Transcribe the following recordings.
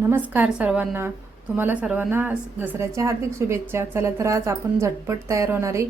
नमस्कार सर्वांना. तुम्हाला सर्वांना दसऱ्याच्या हार्दिक शुभेच्छा. चला तर आज आपण झटपट तयार होणारी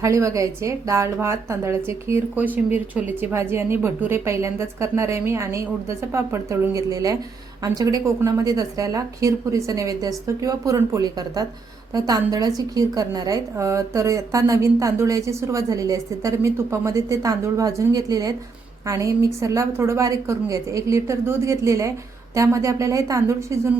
थाळी बघायचे. डाळ भात तांदळाची खीर कोशिंबीर छोलेची भाजी आणि भटुरे पहिल्यांदाच करणार आहे मी आणि उडदाचं पापड तळून घेतलेलं आहे. आमच्याकडे कोकणामध्ये दसऱ्याला खीरपुरीचा नैवेद्य असतो किंवा पुरणपोळी करतात. तर तांदळाची खीर करणार आहेत. तर आता नवीन तांदूळ याची सुरुवात झालेली असते. तर मी तुपामध्ये ते तांदूळ भाजून घेतलेले आहेत आणि मिक्सरला थोडं बारीक करून घ्यायचं. एक लिटर दूध घेतलेलं आहे. त्यामध्ये आपल्याला हे तांदूळ शिजून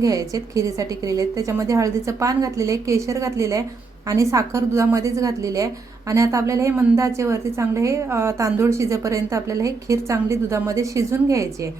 घ्यायचे आहेत खिरीसाठी केलेले आहेत. त्याच्यामध्ये हळदीचं पान घातलेलं आहे केशर घातलेलं आहे आणि साखर दुधामध्येच घातलेली आहे. आणि आता आपल्याला हे मंद आचेवरती चांगलं हे तांदूळ शिजेपर्यंत आपल्याला हे खीर चांगली दुधामध्ये शिजून घ्यायची आहे.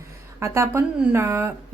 आता आपण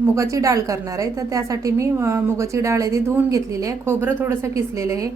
मुगाची डाळ करणार आहे. तर त्यासाठी मी मुगाची डाळ आहे ती धुवून घेतलेली आहे. खोबरं थोडंसं किसलेलं आहे.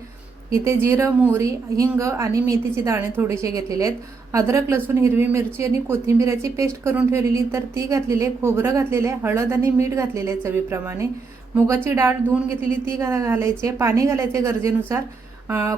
इथे जिरं मोहरी हिंग आणि मेथीची दाणे थोडेसे घेतलेले आहेत. अद्रक लसूण हिरवी मिरची आणि कोथिंबिराची पेस्ट करून ठेवलेली. तर ती घातलेली आहे खोबरं घातलेलं आहे हळद आणि मीठ घातलेलं आहे चवीप्रमाणे. मुगाची डाळ धुवून घेतलेली ती घा घालायची. पाणी घालायचे गरजेनुसार.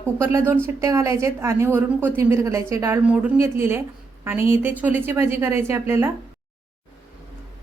कुकरला दोन शिट्ट्या घालायचे आहेत आणि वरून कोथिंबीर घालायची. डाळ मोडून घेतलेली आहे. आणि इथे छोलेची भाजी करायची आहे आपल्याला.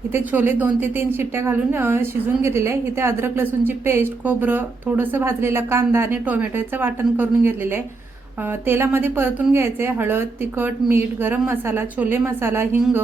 इथे छोले दोन ते तीन शिट्ट्या घालून शिजून घेतलेले आहे. इथे अद्रक लसूणची पेस्ट खोबरं थोडंसं भाजलेला कांदा आणि टोमॅटोचं वाटण करून घेतलेलं आहे. तेलामध्ये परतून घ्यायचे हळद तिखट मीठ गरम मसाला छोले मसाला हिंग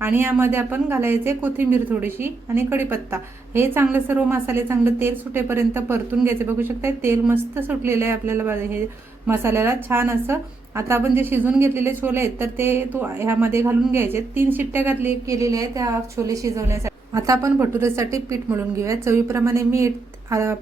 आणि यामध्ये आपण घालायचे कोथिंबीर थोडीशी आणि कढीपत्ता. हे चांगलं सर्व मसाले चांगलं तेल सुटेपर्यंत परतून घ्यायचे. बघू शकता तेल मस्त सुटलेलं आहे आपल्याला हे मसाल्याला छान असं आता आपण जे शिजून घेतलेले छोले आहेत तर ते तू ह्यामध्ये घालून घ्यायचे. तीन शिट्ट्या घातली केलेल्या आहेत त्या छोले शिजवण्यासाठी. आता आपण भटुरेसाठी पीठ मळून घेऊया. चवीप्रमाणे मीठ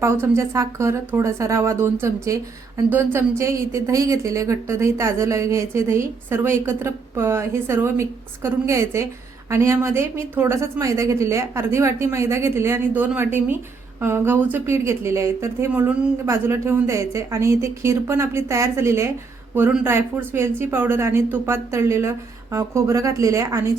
पाव चमचा साखर थोडासा रवा दोन चमचे. आणि दोन चमचे इथे दही घेतलेले घट्ट दही ताजं घ्यायचे दही. सर्व एकत्र प- हे सर्व मिक्स करून घ्यायचे. आणि यामध्ये मी थोडासाच मैदा घेतलेला आहे. अर्धी वाटी मैदा घेतलेली आहे आणि दोन वाटी मी गहूचं पीठ घेतलेलं आहे. तर ते मळून बाजूला ठेवून द्यायचे. आणि इथे खीर पण आपली तयार झालेली आहे. वरून ड्रायफ्रूट्स वेलची पावडर आणि तुपात तळलेलं खोबरं घातलेलं आहे आणि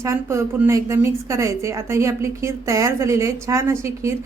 छान प पुन्हा एकदा मिक्स करायचे आता ही आपली खीर तयार झालेली आहे. छान अशी खीर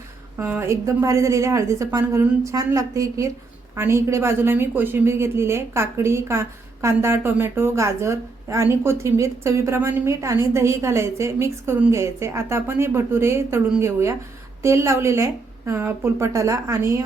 एकदम भारी झालेली आहे. हळदीचं पान घालून छान लागते ही खीर. आणि इकडे बाजूला मी कोशिंबीर घेतलेली आहे. काकडी का कांदा टोमॅटो गाजर आणि कोथिंबीर चवीप्रमाणे मीठ आणि दही घालायचे मिक्स करून घ्यायचे आता आपण हे भटुरे तळून घेऊया. तेल लावलेलं आहे पोलपाटाला आणि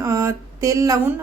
तेल लावून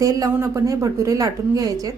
तेल लावून आपण हे भटुरे लाटून घ्यायचे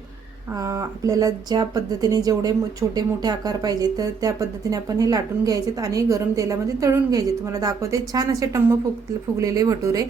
आपल्याला ज्या पद्धतीने जेवढे मो- छोटे मोठे आकार पाहिजे तर त्या पद्धतीने आपण हे लाटून घ्यायचेत आणि गरम तेलामध्ये तळून घ्यायचे. तुम्हाला दाखवते छान असे टंब फुग फुगलेले भटुरे.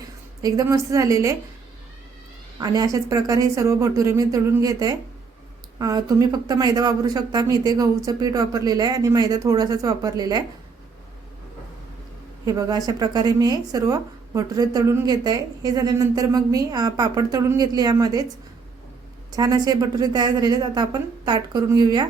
एकदम मस्त झालेले. आणि अशाच प्रकारे हे सर्व भटुरे मी तळून घेत. आहे तुम्ही फक्त मैदा वापरू शकता. मी इथे गहूचं पीठ वापरलेलं आहे आणि मैदा थोडासाच वापरलेला आहे. हे बघा अशा प्रकारे मी हे सर्व भटुरे तळून घेत. आहे हे झाल्यानंतर मग मी पापड तळून घेतले यामध्येच. छान असे भटुरे तयार झालेले आहेत. आता आपण ताट करून घेऊया.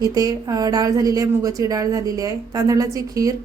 इथे डाळ झालेली आहे मुगाची डाळ झालेली आहे. तांदळाची खीर.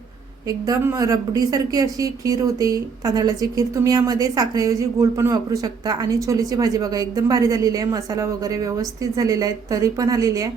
एकदम रबडीसारखी अशी खीर होते. तांदळाची खीर तुम्ही यामध्ये साखरेऐवजी गूळ पण वापरू शकता. आणि छोलेची भाजी बघा एकदम भारी झालेली आहे. मसाला वगैरे व्यवस्थित झालेला आहे. तरी पण आलेली आहे.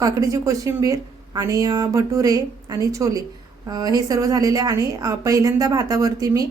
काकडीची कोशिंबीर आणि भटुरे आणि छोले हे सर्व झालेले आहे. आणि पहिल्यांदा भातावरती मी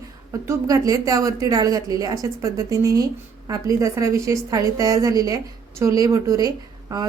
तूप घातले त्यावरती डाळ घातलेली आहे. अशाच पद्धतीने ही आपली दसरा विशेष थाळी तयार झालेली आहे. छोले भटुरे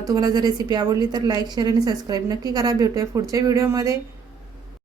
तुम्हाला जर रेसिपी आवडली तर लाईक शेअर आणि सबस्क्राईब नक्की करा. भेटूया पुढच्या व्हिडिओमध्ये